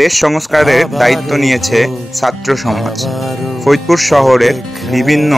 দেশ সংস্কারের দায়িত্ব নিয়েছে ছাত্র সমাজ। ফরিদপুর শহরের বিভিন্ন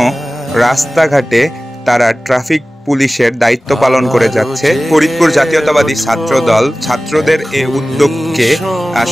রাস্তাঘাটে তারা ট্রাফিক পুলিশের দায়িত্ব পালন করে যাচ্ছে। ফরিদপুর জাতীয়তাবাদী ছাত্র দল ছাত্রদের এই উদ্যোগকে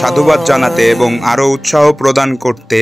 সাধুবাদ জানাতে এবং আরও উৎসাহ প্রদান করতে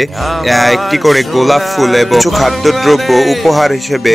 একটি করে গোলাপ ফুল এবং কিছু খাদ্যদ্রব্য উপহার হিসেবে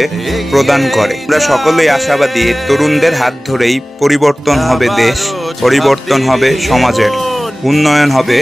প্রদান করে। আমরা সকলেই আশাবাদী তরুণদের হাত ধরেই পরিবর্তন হবে দেশ পরিবর্তন হবে সমাজের। উন্নয়ন হবে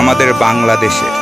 আমাদের বাংলাদেশের।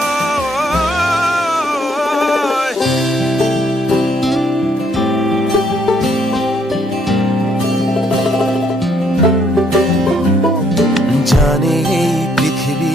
পৃথিবী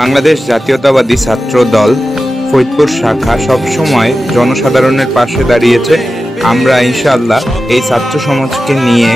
বাংলাদেশ জাতীয়তাবাদী ছাত্র দল ফরিদপুর শাখা সবসময় জনসাধারণের পাশে দাঁড়িয়েছে। আমরা ইনশাআল্লাহ এই ছাত্র সমাজকে নিয়ে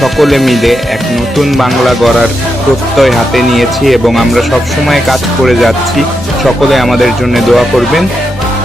সকলে মিলে এক নতুন বাংলা গড়ার প্রত্যয় হাতে নিয়েছি এবং আমরা সবসময় কাজ করে যাচ্ছি। সকলে আমাদের জন্য দোয়া করবেন।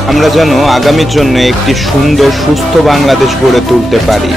আমরা যেন আগামীর জন্য একটি সুন্দর, সুস্থ বাংলাদেশ গড়ে তুলতে পারি।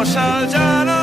no al ha